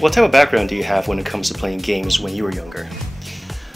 What type of background do you have when it comes to playing games when you were younger?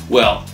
Well,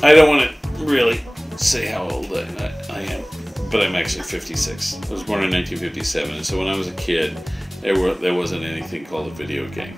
I don't want to really say how old I, I am, but I'm actually 56. I was born in 1957, and so when I was a kid, there were there wasn't anything called a video game.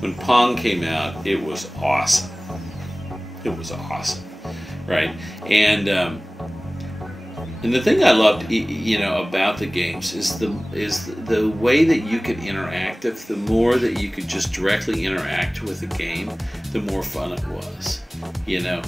When Pong came out, it was awesome. It was awesome, right? And um, and the thing I loved, you know, about the games is the is the way that you could interact. If the more that you could just directly interact with the game, the more fun it was, you know.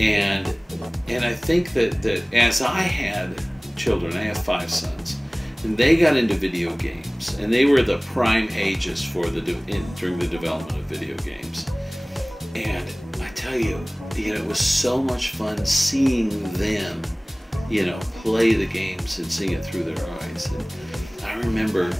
And and I think that that as I had children, I have five sons, and they got into video games, and they were the prime ages for the in, during the development of video games. And I tell you, you know, it was so much fun seeing them you know, play the games and seeing it through their eyes. And I remember,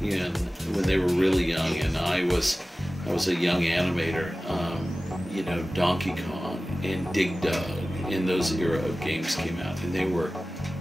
you know, when they were really young, and I was, I was a young animator. Um, you know, Donkey Kong and Dig Dug, and those era of games came out, and they were,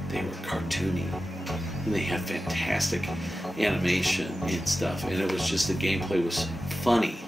they were cartoony, and they had fantastic animation and stuff, and it was just the gameplay was funny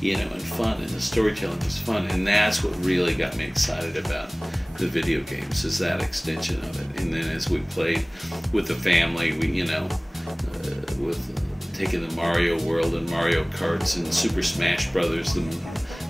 you know, and fun, and the storytelling is fun, and that's what really got me excited about the video games is that extension of it. And then as we played with the family, we, you know, uh, with taking the Mario World and Mario Karts and Super Smash Brothers, the,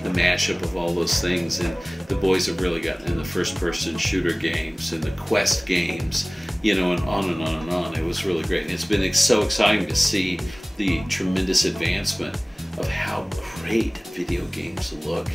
the mashup of all those things, and the boys have really gotten in the first-person shooter games and the quest games, you know, and on and on and on. It was really great, and it's been so exciting to see the tremendous advancement of how great video games look.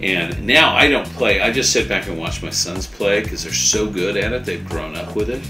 And now I don't play, I just sit back and watch my sons play because they're so good at it, they've grown up with it.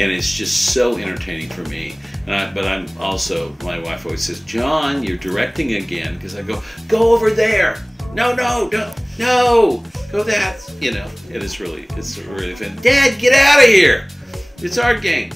And it's just so entertaining for me. I, but I'm also, my wife always says, John, you're directing again. Because I go, go over there. No, no, don't, no, go that. You know, it is really, it's really fun. Dad, get out of here. It's our game.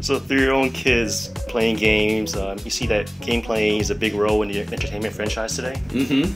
So through your own kids playing games, um, you see that game playing is a big role in the entertainment franchise today. Mm-hmm.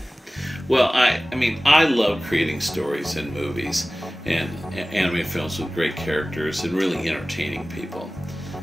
Well, I, I mean, I love creating stories and movies and anime films with great characters and really entertaining people.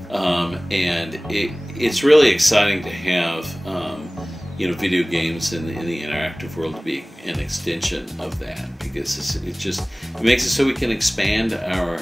Um, and it, it's really exciting to have, um, you know, video games in the, in the interactive world to be an extension of that because it just it makes it so we can expand our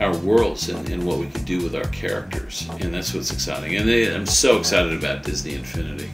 our worlds and, and, what we can do with our characters. And that's what's exciting. And they, I'm so excited about Disney Infinity.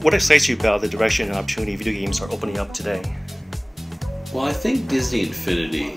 What excites you about the direction and opportunity video games are opening up today? Well, I think Disney Infinity,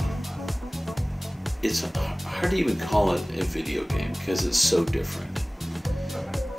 it's hard to even call it a video game because it's so different.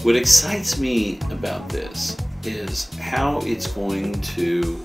What excites me about this is how it's going to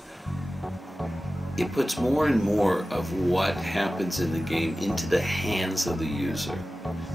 it puts more and more of what happens in the game into the hands of the user.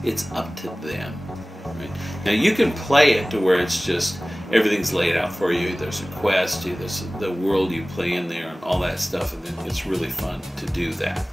It's up to them. Right? Now you can play it to where it's just everything's laid out for you. There's a quest, there's the world you play in there, and all that stuff, and then it's really fun to do that.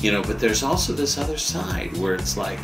You know, but there's also this other side where it's like,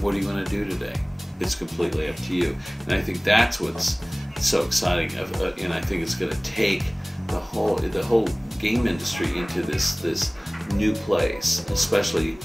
what do you want to do today? It's completely up to you, and I think that's what's so exciting. Of, uh, and I think it's going to take the whole the whole game industry into this this new place, especially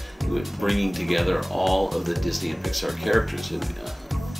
bringing together all of the Disney and Pixar characters in uh,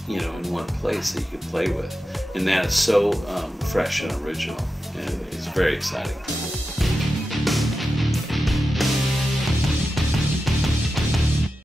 you know in one place that you could play with, and that is so um, fresh and original, and it's very exciting.